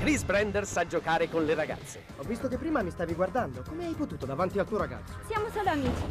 Chris Brender sa giocare con le ragazze, Ho visto che prima mi stavi guardando. Come hai potuto davanti al tuo ragazzo? Siamo solo amici.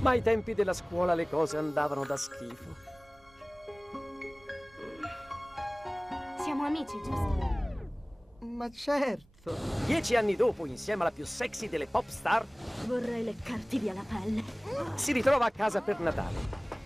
ma ai tempi della scuola le cose andavano da schifo. Siamo amici, giusto? Ma certo. Dieci anni dopo, insieme alla più sexy delle pop star, Vorrei leccarti via la pelle. si ritrova a casa per Natale.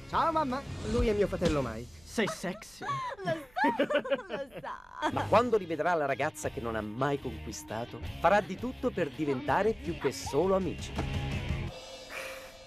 Ciao mamma. Lui è mio fratello Mike. Sei sexy. Lo sa. Ma quando rivedrà la ragazza che non ha mai conquistato, farà di tutto per diventare più che solo amici.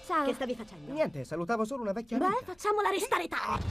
Ciao. Che stavi facendo? Niente, salutavo solo una vecchia Beh, amica. facciamola restare tale.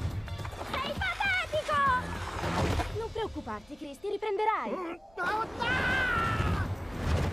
Sei patetico! Non preoccuparti, Chris, ti riprenderai.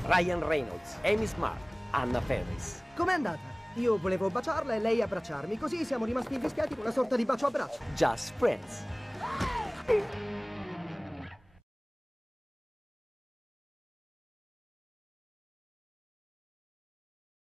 Ryan Reynolds, Amy Smart, Anna Ferris. Com'è andata? Io volevo baciarla e lei abbracciarmi, così siamo rimasti invischiati in una sorta di bacio a braccio. Just Friends.